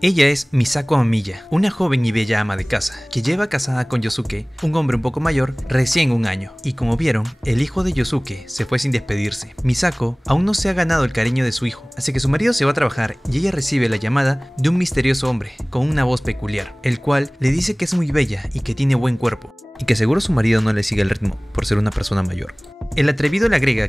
Ella es Misako Amamiya, una joven y bella ama de casa, que lleva casada con Yosuke, un hombre un poco mayor, recién un año. Y como vieron, el hijo de Yosuke se fue sin despedirse. Misako aún no se ha ganado el cariño de su hijo, así que su marido se va a trabajar y ella recibe la llamada de un misterioso hombre con una voz peculiar, el cual le dice que es muy bella y que tiene buen cuerpo, y que seguro su marido no le sigue el ritmo por ser una persona mayor. El atrevido le agrega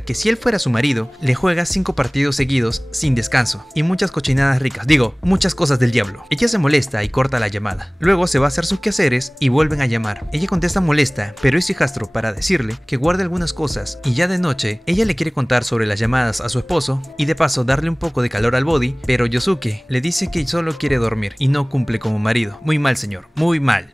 que si él fuera su marido, le juega 5 partidos seguidos sin descanso y muchas cochinadas ricas, digo, muchas cosas del diablo. Ella se molesta y corta la llamada. Luego se va a hacer sus quehaceres y vuelven a llamar. Ella contesta molesta, pero es hijastro para decirle que guarde algunas cosas y ya de noche ella le quiere contar sobre las llamadas a su esposo y de paso darle un poco de calor al body, pero Yosuke le dice que solo quiere dormir y no cumple como marido. Muy mal señor, muy mal.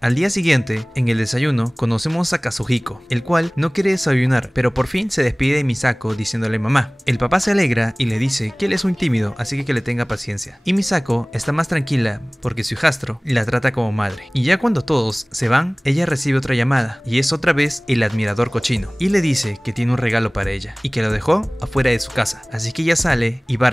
Al día siguiente, en el desayuno, conocemos a Kazuhiko, el cual no quiere desayunar, pero por fin se despide de Misako diciéndole mamá. El papá se alegra y le dice que él es un tímido, así que que le tenga paciencia. Y Misako está más tranquila porque su hijastro la trata como madre. Y ya cuando todos se van, ella recibe otra llamada y es otra vez el admirador cochino y le dice que tiene un regalo para ella y que lo dejó afuera de su casa, así que ella sale y va a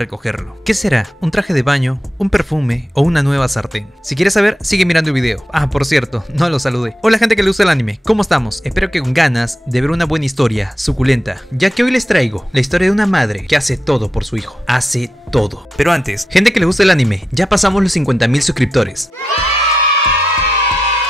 recogerlo. ¿Qué será? ¿Un traje de baño? ¿Un perfume? ¿O una nueva sartén? Si quieres saber, sigue mirando el video. Ah, por cierto, no lo saludé. Hola gente que le gusta el anime, ¿cómo estamos? Espero que con ganas de ver una buena historia, suculenta ya que hoy les traigo la historia de una madre que hace todo por su hijo. Hace todo. Pero antes, gente que le gusta el anime, ya pasamos los 50.000 suscriptores.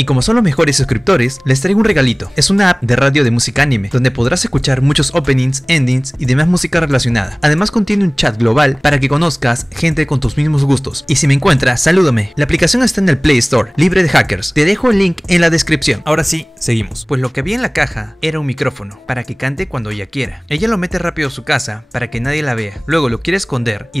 Y como son los mejores suscriptores, les traigo un regalito. Es una app de radio de música anime, donde podrás escuchar muchos openings, endings y demás música relacionada. Además contiene un chat global para que conozcas gente con tus mismos gustos. Y si me encuentras, salúdame. La aplicación está en el Play Store, libre de hackers. Te dejo el link en la descripción. Ahora sí, seguimos. Pues lo que había en la caja era un micrófono, para que cante cuando ella quiera. Ella lo mete rápido a su casa, para que nadie la vea. Luego lo quiere esconder y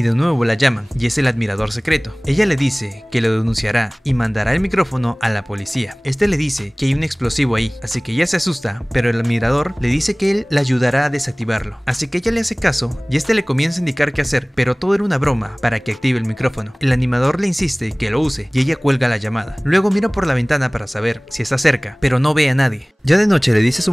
de nuevo la llaman, y es el admirador secreto. Ella le dice que lo denunciará y mandará el micrófono a la policía. Este le dice que hay un explosivo ahí, así que ella se asusta, pero el admirador le dice que él la ayudará a desactivarlo. Así que ella le hace caso y este le comienza a indicar qué hacer, pero todo era una broma para que active el micrófono. El animador le insiste que lo use y ella cuelga la llamada. Luego mira por la ventana para saber si está cerca, pero no ve a nadie. Ya de noche le dice a su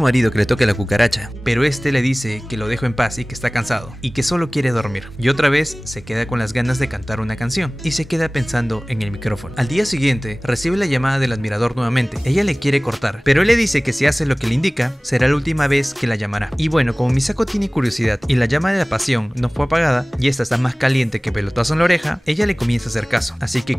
marido que le toque la cucaracha, pero este le dice que lo dejo en paz y que está cansado y que solo quiere dormir. Y otra vez se queda con las ganas de cantar una canción y se queda pensando en el micrófono. Al día siguiente recibe la llamada del admirador nuevamente ella le quiere cortar, pero él le dice que si hace lo que le indica, será la última vez que la llamará. Y bueno, como Misako tiene curiosidad y la llama de la pasión no fue apagada y esta está más caliente que pelotazo en la oreja, ella le comienza a hacer caso. Así que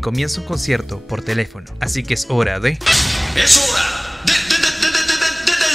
comienza un concierto por teléfono. Así que es hora de... ¡Es hora!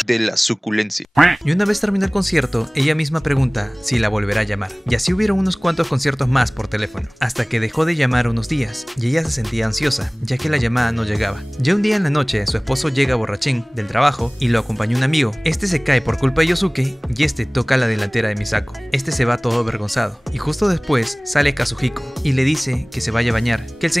De la suculencia. Y una vez terminó el concierto, ella misma pregunta si la volverá a llamar. Y así hubieron unos cuantos conciertos más por teléfono, hasta que dejó de llamar unos días, y ella se sentía ansiosa, ya que la llamada no llegaba. Ya un día en la noche, su esposo llega borrachín del trabajo y lo acompaña un amigo. Este se cae por culpa de Yosuke y este toca la delantera de Misako. Este se va todo avergonzado, y justo después sale Kazuhiko y le dice que se vaya a bañar, que él se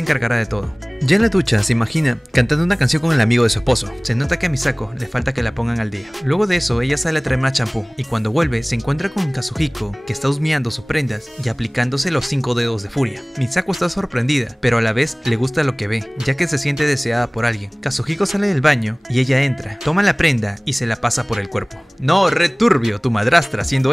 encargará de todo. Ya en la ducha se imagina cantando una canción con el amigo de su esposo. Se nota que a Misako le falta que la pongan al día. Luego de eso, ella sale a traer más champú y cuando vuelve se encuentra con Kazuhiko, que está husmeando sus prendas y aplicándose los cinco dedos de furia. Misako está sorprendida, pero a la vez le gusta lo que ve, ya que se siente deseada por alguien. Kazuhiko sale del baño y ella entra, toma la prenda y se la pasa por el cuerpo. No, returbio, tu madrastra haciendo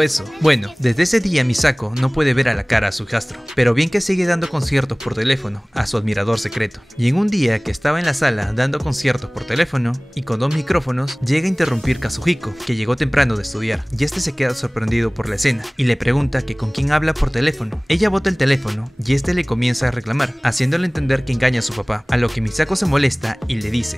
eso. Bueno, desde ese día Misako no puede ver a la cara a su hijastro, pero bien que sigue dando conciertos por teléfono a su admirador secreto. Y en un día que estaba en la sala dando conciertos por teléfono y con dos micrófonos, llega a interrumpir Kazuhiko, que llegó temprano de estudiar, y este se queda sorprendido por la escena y le pregunta que con quién habla por teléfono. Ella bota el teléfono y este le comienza a reclamar, haciéndole entender que engaña a su papá, a lo que Misako se molesta y le dice,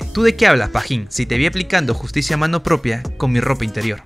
¿tú de qué hablas, Pajín? Si te vi aplicando justicia a mano propia con mi ropa interior.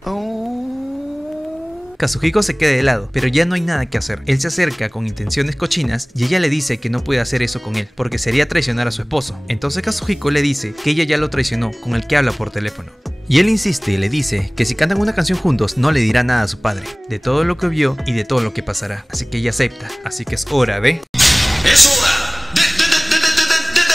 Kazuhiko se queda de lado, pero ya no hay nada que hacer. Él se acerca con intenciones cochinas y ella le dice que no puede hacer eso con él, porque sería traicionar a su esposo. Entonces Kazuhiko le dice que ella ya lo traicionó con el que habla por teléfono. Y él insiste y le dice que si cantan una canción juntos no le dirá nada a su padre, de todo lo que vio y de todo lo que pasará. Así que ella acepta, así que es hora de...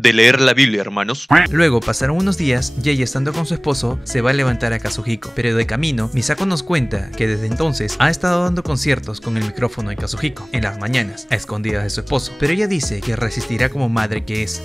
De leer la Biblia, hermanos. Luego pasaron unos días y estando con su esposo se va a levantar a Kazuhiko, pero de camino Misako nos cuenta que desde entonces ha estado dando conciertos con el micrófono de Kazuhiko en las mañanas, a escondidas de su esposo, pero ella dice que resistirá como madre que es.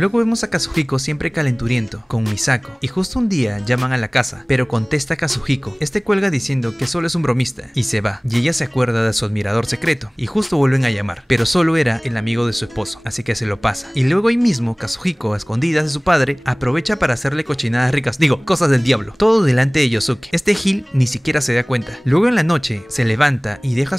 Luego vemos a Kazuhiko siempre calenturiento, con Misako, y justo un día llaman a la casa, pero contesta Kazuhiko. Este cuelga diciendo que solo es un bromista, y se va, y ella se acuerda de su admirador secreto, y justo vuelven a llamar, pero solo era el amigo de su esposo, así que se lo pasa. Y luego ahí mismo, Kazuhiko, a escondidas de su padre, aprovecha para hacerle cochinadas ricas, digo, cosas del diablo, todo delante de Yosuke. Este Gil ni siquiera se da cuenta. Luego en la noche, se levanta y deja a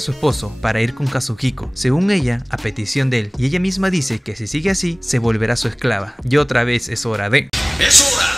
su esposo para ir con Kazuhiko, según ella, a petición de él, y ella misma dice que si sigue así, se volverá su Y otra vez es hora de... Es hora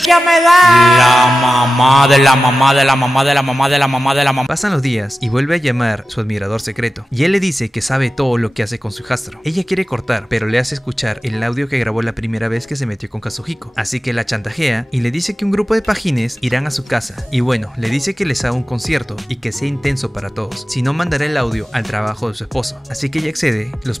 ya me da. La mamá de la mamá de la mamá de la mamá de la mamá de la mamá. Pasan los días y vuelve a llamar su admirador secreto. Y él le dice que sabe todo lo que hace con su hijastro. Ella quiere cortar, pero le hace escuchar el audio que grabó la primera vez que se metió con Kazuhiko. Así que la chantajea y le dice que un grupo de pajines irán a su casa. Y bueno, le dice que les haga un concierto y que sea intenso para todos. Si no, mandará el audio al trabajo de su esposo. Así que ella accede, los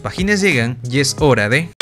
pajines llegan y es hora de...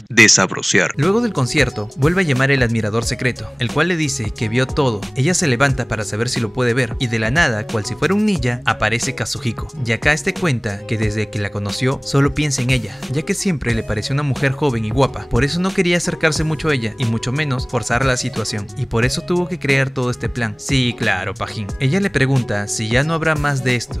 desabrociar. Luego del concierto, vuelve a llamar el admirador secreto, el cual le dice que vio todo. Ella se levanta para saber si lo puede ver, y de la nada, cual si fuera un ninja, aparece Kazuhiko. Y acá este cuenta que desde que la conoció, solo piensa en ella, ya que siempre le pareció una mujer joven y guapa. Por eso no quería acercarse mucho a ella, y mucho menos forzar la situación. Y por eso tuvo que crear todo este plan. Sí, claro, Pajín. Ella le pregunta si ya no habrá más de esto,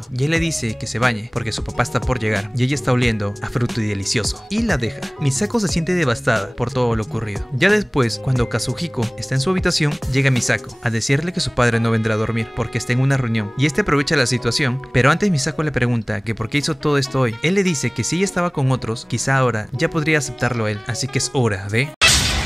y él le dice que se bañe, porque su papá está por llegar, y ella está oliendo a fruto y delicioso. Y la deja. Misako se siente devastada por todo lo ocurrido. Ya después, cuando Kazuhiko está en su habitación, llega Misako a decirle que su padre no vendrá a dormir porque está en una reunión y este aprovecha la situación, pero antes Misako le pregunta que por qué hizo todo esto hoy. Él le dice que si ella estaba con otros, quizá ahora ya podría aceptarlo él, así que es hora de...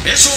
Es hora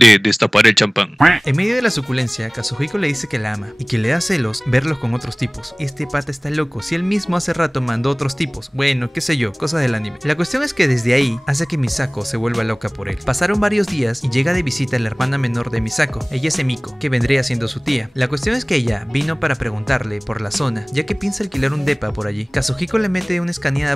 de destapar el champán. En medio de la suculencia, Kazuhiko le dice que la ama y que le da celos verlos con otros tipos. Este pata está loco, si él mismo hace rato mandó otros tipos. Bueno, qué sé yo, cosas del anime. La cuestión es que desde ahí hace que Misako se vuelva loca por él. Pasaron varios días y llega de visita la hermana menor de Misako. Ella es Emiko, que vendría siendo su tía. La cuestión es que ella vino para preguntarle por la zona, ya que piensa alquilar un depa por allí. Kazuhiko le mete una escaneada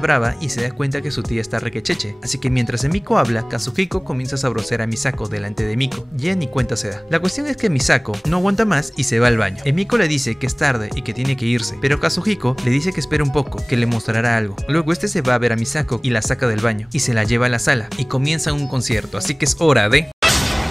brava y se da cuenta que su tía está requecheche. Así que mientras Emiko habla, Kazuhiko comienza a sabrosear a Misako delante de Miko ya ni cuenta se da. La cuestión es que Misako no aguanta más y se va al baño. Emiko le dice que es tarde y que tiene que irse, pero Kazuhiko le dice que espere un poco, que le mostrará algo. Luego este se va a ver a Misako y la saca del baño y se la lleva a la sala y comienza un concierto, así que es hora de...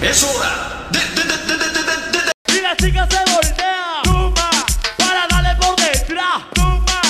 Es hora de...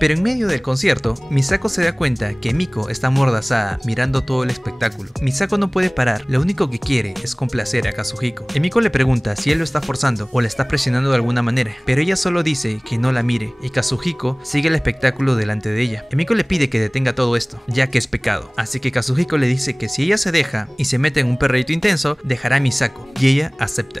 Pero en medio del concierto, Misako se da cuenta que Miko está amordazada mirando todo el espectáculo. Misako no puede parar, lo único que quiere es complacer a Kazuhiko. Emiko le pregunta si él lo está forzando o la está presionando de alguna manera, pero ella solo dice que no la mire y Kazuhiko sigue el espectáculo delante de ella. Emiko le pide que detenga todo esto, ya que es pecado. Así que Kazuhiko le dice que si ella se deja y se mete en un perrito intenso, dejará a Misako. Y ella acepta.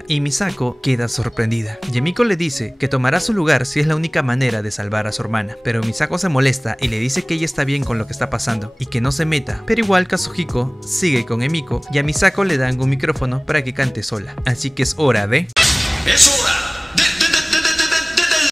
Y Misako queda sorprendida. Y Emiko le dice que tomará su lugar si es la única manera de salvar a su hermana. Pero Misako se molesta y le dice que ella está bien con lo que está pasando y que no se meta, pero igual Kazuhiko sigue con Emiko y a Misako le dan un micrófono para que cante sola. Así que es hora de...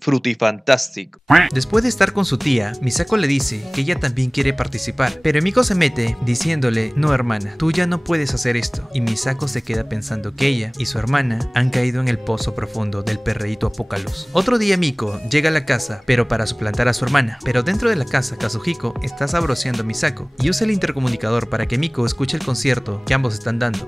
frutifantástico. Después de estar con su tía, Misako le dice que ella también quiere participar, pero Miko se mete diciéndole, no hermana, tú ya no puedes hacer esto. Y Misako se queda pensando que ella y su hermana han caído en el pozo profundo del perreíto Apocaluz. Otro día Miko llega a la casa, pero para suplantar a su hermana. Pero dentro de la casa, Kazuhiko está sabroseando a Misako y usa el intercomunicador para que Miko escuche el concierto que ambos están dando.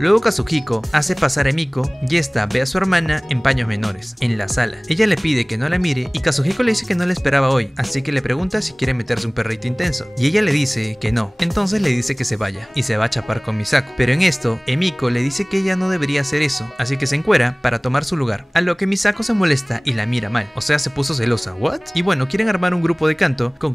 Luego Kazuhiko hace pasar a Miko y esta ve a su hermana en paños menores, en la sala. Ella le pide que no la mire y Kazuhiko le dice que no le esperaba hoy, así que le pregunta si quiere meterse un perrito intenso, y ella le dice que no, entonces le dice que se vaya, y se va a chapar con Misako. Pero en esto, Emiko le dice que ella no debería hacer eso, así que se encuera para tomar su lugar, a lo que Misako se molesta y la mira mal, o sea, se puso celosa, ¿what? Y bueno, quieren armar un grupo de canto con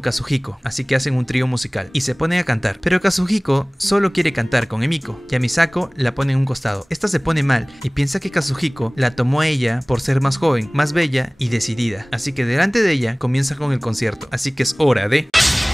Kazuhiko, así que hacen un trío musical, y se pone a cantar, pero Kazuhiko solo quiere cantar con Emiko, y a Misako la pone en un costado. Esta se pone mal y piensa que Kazuhiko la tomó a ella por ser más joven, más bella y decidida, así que delante de ella comienza con el concierto, así que es hora de...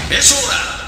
Es hora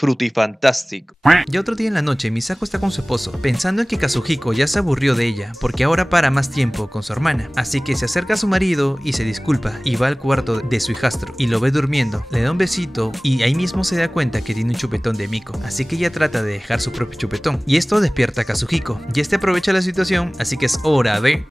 frutifantástico. Y otro día en la noche, Misako está con su esposo, pensando en que Kazuhiko ya se aburrió de ella, porque ahora para más tiempo con su hermana. Así que se acerca a su marido y se disculpa, y va al cuarto de su hijastro, y lo ve durmiendo, le da un besito, y ahí mismo se da cuenta que tiene un chupetón de Miko, así que ella trata de dejar su propio chupetón. Y esto despierta a Kazuhiko, y este aprovecha la situación, así que es hora de...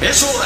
Es hora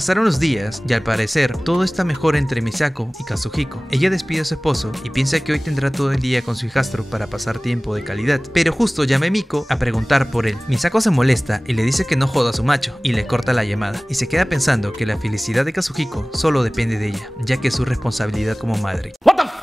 Pasaron los días y al parecer todo está mejor entre Misako y Kazuhiko. Ella despide a su esposo y piensa que hoy tendrá todo el día con su hijastro para pasar tiempo de calidad. Pero justo llama Miko a preguntar por él. Misako se molesta y le dice que no joda a su macho y le corta la llamada. Y se queda pensando que la felicidad de Kazuhiko solo depende de ella, ya que es su responsabilidad como madre.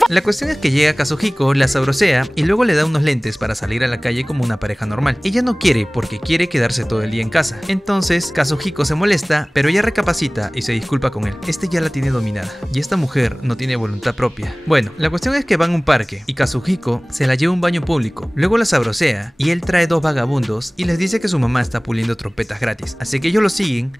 La cuestión es que llega Kazuhiko, la sabrosea y luego le da unos lentes para salir a la calle como una pareja normal. Ella no quiere porque quiere quedarse todo el día en casa. Entonces Kazuhiko se molesta, pero ella recapacita y se disculpa con él. Este ya la tiene dominada y esta mujer no tiene voluntad propia. Bueno, la cuestión es que van a un parque y Kazuhiko se la lleva a un baño público. Luego la sabrosea y él trae dos vagabundos y les dice que su mamá está puliendo trompetas gratis. Así que ellos lo siguen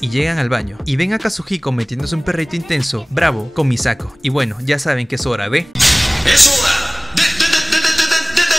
y llegan al baño y ven a Kazuhiko metiéndose un perrito intenso, bravo, con Misako. Y bueno, ya saben que es hora de... Es hora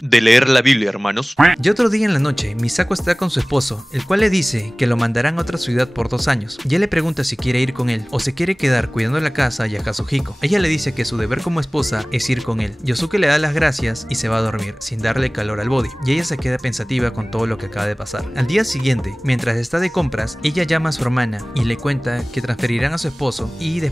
de, leer la Biblia, hermanos. Y otro día en la noche, Misako está con su esposo, el cual le dice que lo mandarán a otra ciudad por dos años. Y él le pregunta si quiere ir con él o se quiere quedar cuidando la casa y a Kazuhiko. Ella le dice que su deber como esposa es ir con él. Yosuke le da las gracias y se va a dormir, sin darle calor al body. Y ella se queda pensativa con todo lo que acaba de pasar. Al día siguiente, mientras está de compras, ella llama a su hermana y le cuenta que transferirán a su esposo y de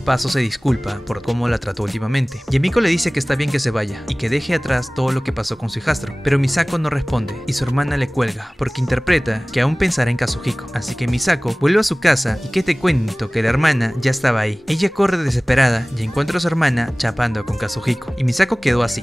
paso se disculpa por cómo la trató últimamente. Yemiko le dice que está bien que se vaya y que deje atrás todo lo que pasó con su Pero Misako no responde y su hermana le cuelga porque interpreta que aún pensará en Kazuhiko. Así que Misako vuelve a su casa y que te cuento que la hermana ya estaba ahí. Ella corre desesperada y encuentra a su hermana chapando con Kazuhiko y Misako quedó así.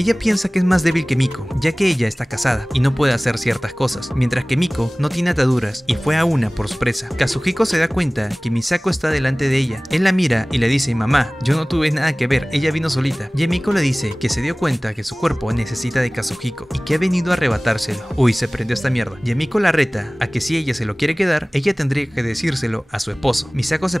Ella piensa que es más débil que Miko, ya que ella está casada y no puede hacer ciertas cosas, mientras que Miko no tiene ataduras y fue a una por su presa. Kazuhiko se da cuenta que Misako está delante de ella. Él la mira y le dice, mamá, yo no tuve nada que ver, ella vino solita. Y Miko le dice que se dio cuenta que su cuerpo necesita de Kazuhiko y que ha venido a arrebatárselo. Uy, se prendió esta mierda. Y Miko la reta a que si ella se lo quiere quedar, ella tendría que decírselo a su esposo. Misako se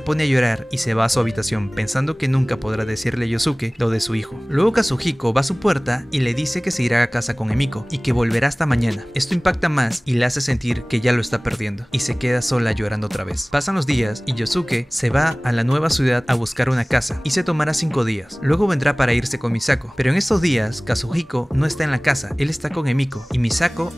pone a llorar y se va a su habitación pensando que nunca podrá decirle a Yosuke lo de su hijo. Luego Kazuhiko va a su puerta y le dice que se irá a casa con Emiko y que volverá hasta mañana. Esto impacta más y le hace sentir que ya lo está perdiendo y se queda sola llorando otra vez. Pasan los días y Yosuke se va a la nueva ciudad a buscar una casa y se tomará 5 días. Luego vendrá para irse con Misako. Pero en estos días Kazuhiko no está en la casa, él está con Emiko y Misako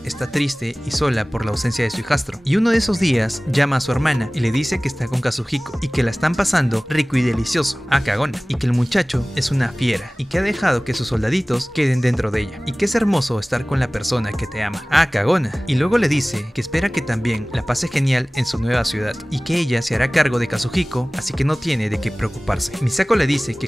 está triste y sola por la ausencia de su hijastro. Y uno de esos días llama a su hermana y le dice que está con Kazuhiko y que la están pasando rico y delicioso, a cagona, y que el muchacho es una fiera y que ha dejado que sus soldaditos queden dentro de ella y que es hermoso estar con la persona que te ama. Ah, cagona. Y luego le dice que espera que también la pase genial en su nueva ciudad y que ella se hará cargo de Kazuhiko, así que no tiene de qué preocuparse. Misako le dice que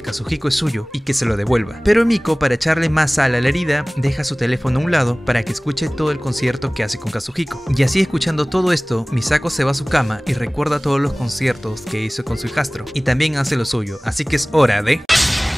Kazuhiko es suyo y que se lo devuelva. Pero Miko, para echarle más sal a la herida, deja su teléfono a un lado para que escuche todo el concierto que hace con Kazuhiko. Y así escuchando todo esto, Misako se va a su cama y recuerda todos los conciertos que hizo con su hijastro y también hace lo suyo, así que es hora de...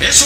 Es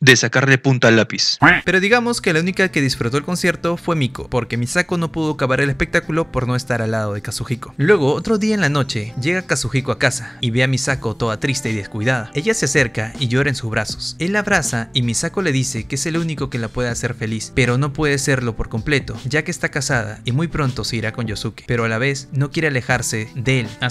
de, sacarle punta al lápiz. Pero digamos que la única que disfrutó el concierto fue Miko, porque Misako no pudo acabar el espectáculo por no estar al lado de Kazuhiko. Luego, otro día en la noche, llega Kazuhiko a casa y ve a Misako toda triste y descuidada. Ella se acerca y llora en sus brazos. Él la abraza y Misako le dice que es el único que la puede hacer feliz, pero no puede serlo por completo, ya que está casada y muy pronto se irá con Yosuke. Pero a la vez no quiere alejarse de él, a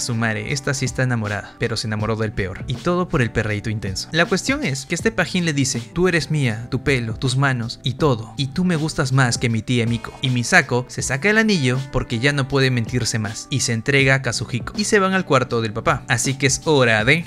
su madre. Esta sí está enamorada, pero se enamoró del peor. Y todo por el perreíto intenso. La cuestión es que este pajín le dice, tú eres mía, tu pelo, tus manos y todo, y tú me gustas más que mi tía Miko. Y Misako se saca el anillo porque ya no puede mentirse más y se entrega a Kazuhiko y se van al cuarto del papá. Así que es hora de...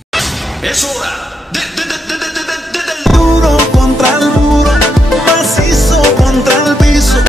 Es hora de,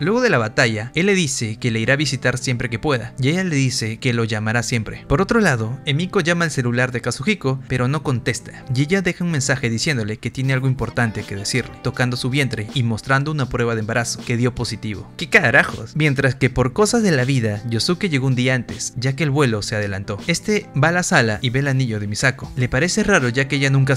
Luego de la batalla, él le dice que le irá a visitar siempre que pueda, y ella le dice que lo llamará siempre. Por otro lado, Emiko llama al celular de Kazuhiko, pero no contesta, y ella deja un mensaje diciéndole que tiene algo importante que decirle, tocando su vientre y mostrando una prueba de embarazo que dio positivo. ¿Qué carajos? Mientras que por cosas de la vida, Yosuke llegó un día antes, ya que el vuelo se adelantó. Este va a la sala y ve el anillo de Misako. Le parece raro ya que ella nunca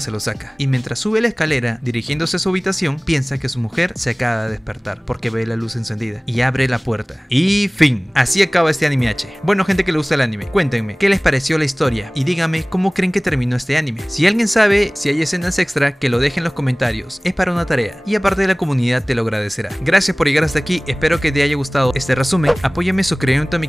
se lo saca, y mientras sube la escalera, dirigiéndose a su habitación, piensa que su mujer se acaba de despertar porque ve la luz encendida y abre la puerta. Y fin. Así acaba este anime H. Bueno, gente que le gusta el anime, cuéntenme qué les pareció la historia y díganme cómo creen que terminó este anime. Si alguien sabe si hay escenas extra, que lo deje en los comentarios. Es para una tarea y aparte de la comunidad te lo agradecerá. Gracias por llegar hasta aquí. Espero que te haya gustado este resumen. Apóyame suscribiéndote a mi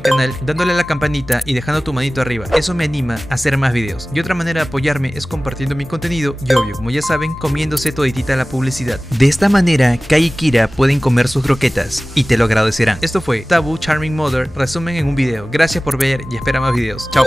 canal, dándole a la campanita y dejando tu manito arriba. Eso me anima a hacer más videos. Y otra manera de apoyarme es compartiendo mi contenido y obvio, como ya saben, comiéndose toditita la publicidad. De esta manera, Kai y Kira pueden comer sus croquetas y te lo agradecerán. Esto fue Taboo Charming Mother, resumen en un video. Gracias por ver y espera más videos. Chao.